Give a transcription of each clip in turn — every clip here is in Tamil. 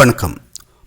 வணக்கம்.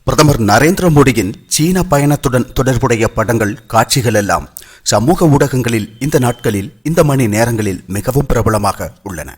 பிரதமர் நரேந்திர மோடியின் சீன பயணத்துடன் தொடர்புடைய படங்கள் காட்சிகள் எல்லாம் சமூக ஊடகங்களில் இந்த நாட்களில் இந்த மணி நேரங்களில் மிகவும் பிரபலமாக உள்ளன.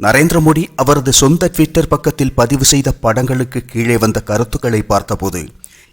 நரேந்திர மோடி அவரது சொந்த ட்விட்டர் பக்கத்தில் பதிவு செய்த படங்களுக்கு கீழே வந்த கருத்துக்களை பார்த்தபோது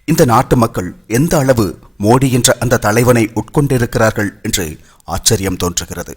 இந்த நாட்டு மக்கள் எந்த அளவு மோடி என்ற அந்த தலைவனை உட்கொண்டிருக்கிறார்கள் என்று ஆச்சரியம் தோன்றுகிறது.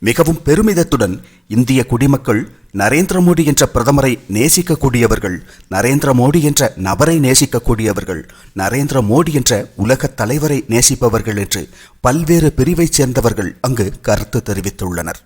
மிகவும் பெருமிதத்துடன் இந்திய குடிமக்கள் நரேந்திர மோடி என்ற பிரதமரை நேசிக்கக்கூடியவர்கள் நரேந்திர மோடி என்ற நபரை நேசிக்கக்கூடியவர்கள் நரேந்திர மோடி என்ற உலகத் தலைவரை நேசிப்பவர்கள் என்று பல்வேறு பிரிவைச் சேர்ந்தவர்கள் அங்கு கருத்து தெரிவித்துள்ளனர்.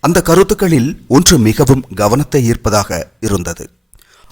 அந்த கருத்துக்களில் ஒன்று மிகவும் கவனத்தை ஈர்ப்பதாக இருந்தது.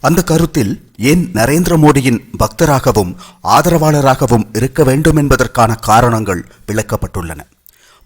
அந்த கருத்தில் ஏன் நரேந்திர மோடியின் பக்தராகவும் ஆதரவாளராகவும் இருக்க வேண்டும் என்பதற்கான காரணங்கள் விளக்கப்பட்டுள்ளன.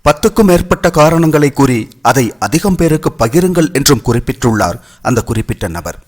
பத்துக்கும் மேற்பட்ட காரணங்களை கூறி அதை அதிகம் பேருக்கு பகிருங்கள் என்றும் குறிப்பிட்டுள்ளார் அந்த குறிப்பிட்ட நபர்.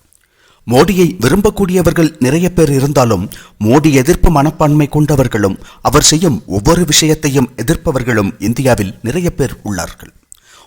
மோடியை விரும்பக்கூடியவர்கள் நிறைய பேர் இருந்தாலும் மோடி எதிர்ப்பு மனப்பான்மை கொண்டவர்களும் அவர் செய்யும் ஒவ்வொரு விஷயத்தையும் எதிர்ப்பவர்களும் இந்தியாவில் நிறைய பேர் உள்ளார்கள்.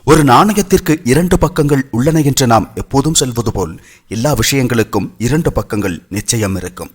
ஒரு நாணயத்திற்கு இரண்டு பக்கங்கள் உள்ளன என்று நாம் எப்போதும் சொல்வது போல் எல்லா விஷயங்களுக்கும் இரண்டு பக்கங்கள் நிச்சயம் இருக்கும்.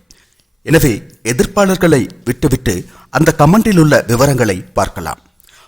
எனவே எதிர்ப்பாளர்களை விட்டுவிட்டு அந்த கமெண்டில் உள்ள விவரங்களை பார்க்கலாம்.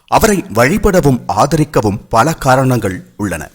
அவரை வழிபடவும் ஆதரிக்கவும் பல காரணங்கள் உள்ளன.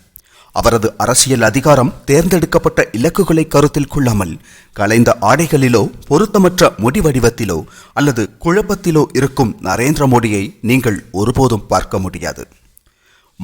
அவரது அரசியல் அதிகாரம் தேர்ந்தெடுக்கப்பட்ட இலக்குகளை கருத்தில் கொள்ளாமல் கலைந்த ஆடைகளிலோ பொருத்தமற்ற முடிவடிவத்திலோ அல்லது குழப்பத்திலோ இருக்கும் நரேந்திர மோடியை நீங்கள் ஒருபோதும் பார்க்க முடியாது.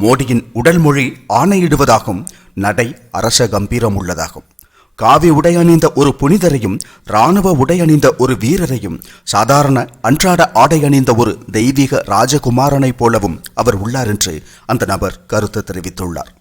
மோடியின் உடல் மொழி ஆணையிடுவதாகும் நடை அரச கம்பீரம் உள்ளதாகும். காவி உடை அணிந்த ஒரு புனிதரையும் இராணுவ உடை அணிந்த ஒரு வீரரையும் சாதாரண அன்றாட ஆடை அணிந்த ஒரு தெய்வீக ராஜகுமாரனைப் போலவும் அவர் உள்ளார் என்று அந்த நபர் கருத்து தெரிவித்துள்ளார்.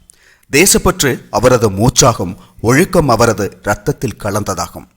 தேசப்பற்று அவரது மூச்சாகும் ஒழுக்கம் அவரது இரத்தத்தில் கலந்ததாகும்.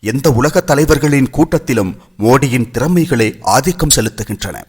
எந்த உலக தலைவர்களின் கூட்டத்திலும் மோடியின் திறமைகளே ஆதிக்கம் செலுத்துகின்றன.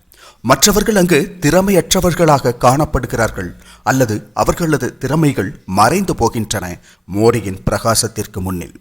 மற்றவர்கள் அங்கு திறமையற்றவர்களாக காணப்படுகிறார்கள் அல்லது அவர்களது திறமைகள் மறைந்து போகின்றன மோடியின் பிரகாசத்திற்கு முன்னில்.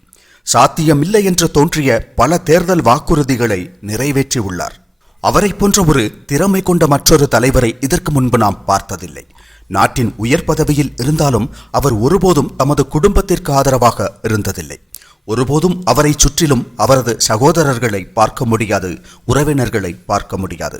சாத்தியமில்லை என்று தோன்றிய பல தேர்தல் வாக்குறுதிகளை நிறைவேற்றியுள்ளார். அவரை போன்ற ஒரு திறமை கொண்ட மற்றொரு தலைவரை இதற்கு முன்பு நாம் பார்த்ததில்லை. நாட்டின் உயர் பதவியில் இருந்தாலும் அவர் ஒருபோதும் தமது குடும்பத்திற்கு ஆதரவாக இருந்ததில்லை. ஒருபோதும் அவரை சுற்றிலும் அவரது சகோதரர்களை பார்க்க முடியாது உறவினர்களை பார்க்க முடியாது.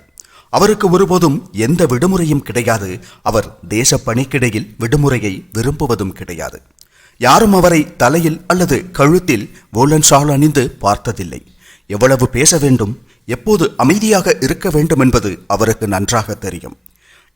அவருக்கு ஒருபோதும் எந்த விடுமுறையும் கிடையாது. அவர் தேச பணிக்கிடையில் விடுமுறையை விரும்புவதும் கிடையாது. யாரும் அவரை தலையில் அல்லது கழுத்தில் வோலன் ஷால் அணிந்து பார்த்ததில்லை. எவ்வளவு பேச வேண்டும் எப்போது அமைதியாக இருக்க வேண்டும் என்பது அவருக்கு நன்றாக தெரியும்.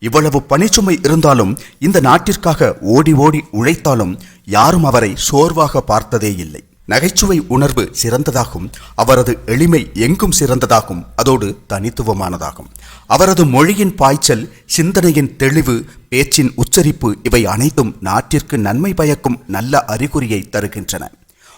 இவ்வளவு பணிச்சுமை இருந்தாலும் இந்த நாட்டிற்காக ஓடி ஓடி உழைத்தாலும் யாரும் அவரை சோர்வாக பார்த்ததே இல்லை. நகைச்சுவை உணர்வு சிறந்ததாகும். அவரது எளிமை எங்கும் சிறந்ததாகும். அதோடு தனித்துவமானதாகும். அவரது மொழியின் பாய்ச்சல் சிந்தனையின் தெளிவு பேச்சின் உச்சரிப்பு இவை அனைத்தும் நாட்டிற்கு நன்மை பயக்கும் நல்ல அறிகுறியை தருகின்றன.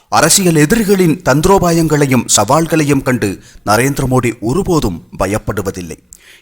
அரசியல் எதிரிகளின் தந்திரோபாயங்களையும் சவால்களையும் கண்டு நரேந்திர மோடி ஒருபோதும் பயப்படுவதில்லை.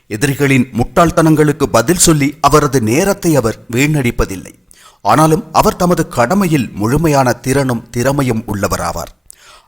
எதிரிகளின் முட்டாள்தனங்களுக்கு பதில் சொல்லி அவரது நேரத்தை அவர் வீணடிப்பதில்லை. ஆனாலும் அவர் தமது கடமையில் முழுமையான திறனும் திறமையும் உள்ளவராவார்.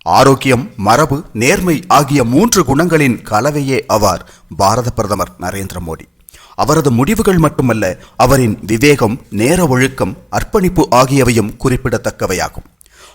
ஆரோக்கியம் மரபு நேர்மை ஆகிய மூன்று குணங்களின் கலவையே ஆவார் பாரத பிரதமர் நரேந்திர மோடி. அவரது முடிவுகள் மட்டுமல்ல அவரின் விவேகம் நேர ஒழுக்கம் அர்ப்பணிப்பு ஆகியவையும் குறிப்பிடத்தக்கவையாகும்.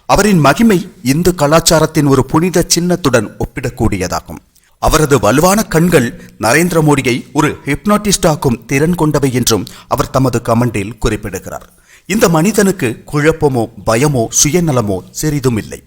அவரின் மகிமை இந்து கலாச்சாரத்தின் ஒரு புனித சின்னத்துடன் ஒப்பிடக்கூடியதாகும். அவரது வலுவான கண்கள் நரேந்திர மோடியை ஒரு ஹிப்னாட்டிஸ்டாக்கும் திறன் கொண்டவை என்றும் அவர் தமது கமெண்டில் குறிப்பிடுகிறார். இந்த மனிதனுக்கு குழப்பமோ பயமோ சுயநலமோ சிறிதும் இல்லை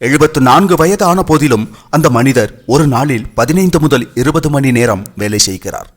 எழுபத்து நான்கு வயதான போதிலும் அந்த மனிதர் ஒரு நாளில் பதினைந்து முதல் இருபது மணி நேரம் வேலை செய்கிறார்.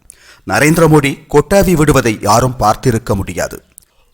நரேந்திர மோடி கொட்டாவி விடுவதை யாரும் பார்த்திருக்க முடியாது.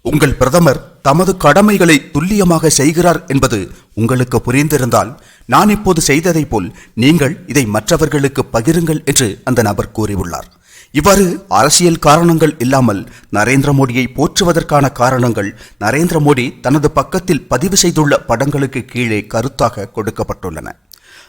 உங்கள் பிரதமர் தமது கடமைகளை துல்லியமாக செய்கிறார் என்பது உங்களுக்கு புரிந்திருந்தால் நான் இப்போது செய்ததை போல் நீங்கள் இதை மற்றவர்களுக்கு பகிருங்கள் என்று அந்த நபர் கூறியுள்ளார். இவ்வாறு அரசியல் காரணங்கள் இல்லாமல் நரேந்திர மோடியை போற்றுவதற்கான காரணங்கள் நரேந்திர மோடி தனது பக்கத்தில் பதிவு செய்துள்ள படங்களுக்கு கீழே கருத்தாக கொடுக்கப்பட்டுள்ளன.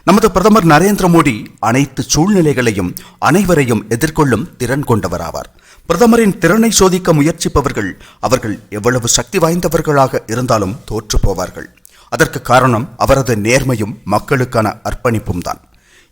நமது பிரதமர் நரேந்திர மோடி அனைத்து சூழ்நிலைகளையும் அனைவரையும் எதிர்கொள்ளும் திறன் கொண்டவராவார். பிரதமரின் திறனை சோதிக்க முயற்சிப்பவர்கள் அவர்கள் எவ்வளவு சக்தி வாய்ந்தவர்களாக இருந்தாலும் தோற்று போவார்கள். அதற்கு காரணம் அவரது நேர்மையும் மக்களுக்கான அர்ப்பணிப்பும் தான்.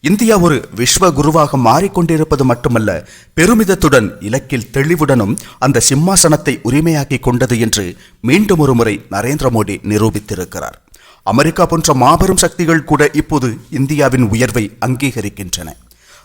இந்தியா ஒரு விஸ்வ குருவாக மாறிக்கொண்டிருப்பது மட்டுமல்ல பெருமிதத்துடன் இலக்கில் தெளிவுடனும் அந்த சிம்மாசனத்தை உரிமையாக்கிக் கொண்டது என்று மீண்டும் ஒரு முறை நரேந்திர மோடி நிரூபித்திருக்கிறார். அமெரிக்கா போன்ற மாபெரும் சக்திகள் கூட இப்போது இந்தியாவின் உயர்வை அங்கீகரிக்கின்றன.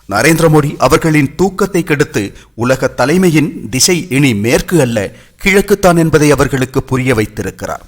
நரேந்திர மோடி அவர்களின் தூக்கத்தை கெடுத்து உலக தலைமையின் திசை இனி மேற்கு அல்ல கிழக்குத்தான் என்பதை அவர்களுக்கு புரிய வைத்திருக்கிறார்.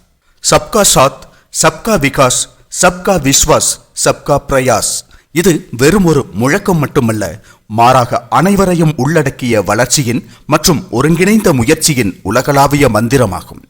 சப்கா சாத் சப்கா விகாஸ் சப்கா விஸ்வாஸ் சப்கா பிரயாஸ் இது வெறும் ஒரு முழக்கம் மட்டுமல்ல மாறாக அனைவரையும் உள்ளடக்கிய வளர்ச்சியின் மற்றும் ஒருங்கிணைந்த முயற்சியின் உலகளாவிய மந்திரமாகும்.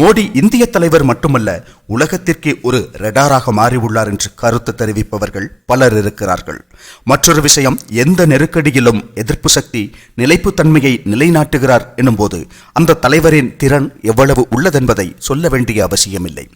மோடி இந்திய தலைவர் மட்டுமல்ல உலகத்திற்கே ஒரு ரெடாராக மாறியுள்ளார் என்று கருத்து தெரிவிப்பவர்கள் பலர் இருக்கிறார்கள். மற்றொரு விஷயம் எந்த நெருக்கடியிலும் எதிர்ப்பு சக்தி நிலைப்புத்தன்மையை நிலைநாட்டுகிறார் எனும்போது அந்த தலைவரின் திறன் எவ்வளவு உள்ளதென்பதை சொல்ல வேண்டிய அவசியமில்லை.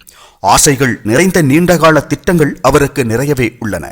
ஆசைகள் நிறைந்த நீண்டகால திட்டங்கள் அவருக்கு நிறையவே உள்ளன.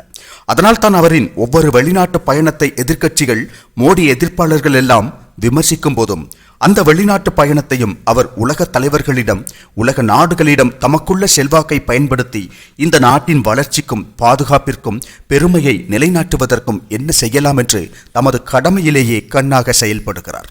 அதனால் தான் அவரின் ஒவ்வொரு வெளிநாட்டு பயணத்தை எதிர்க்கட்சிகள் மோடி எதிர்ப்பாளர்கள் எல்லாம் விமர்சிக்கும் போதும் அந்த வெளிநாட்டு பயணத்தையும் அவர் உலக தலைவர்களிடம் உலக நாடுகளிடம் தமக்குள்ள செல்வாக்கை பயன்படுத்தி இந்த நாட்டின் வளர்ச்சிக்கும் பாதுகாப்பிற்கும் பெருமையை நிலைநாட்டுவதற்கும் என்ன செய்யலாம் என்று தமது கடமையிலேயே கண்ணாக செயல்படுகிறார்.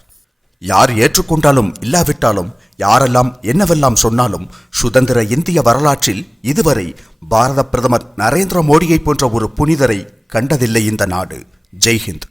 யார் ஏற்றுக்கொண்டாலும் இல்லாவிட்டாலும் யாரெல்லாம் என்னவெல்லாம் சொன்னாலும் சுதந்திர இந்திய வரலாற்றில் இதுவரை பாரத பிரதமர் நரேந்திர மோடியை போன்ற ஒரு புனிதரை கண்டதில்லை இந்த நாடு. ஜெய்ஹிந்த்.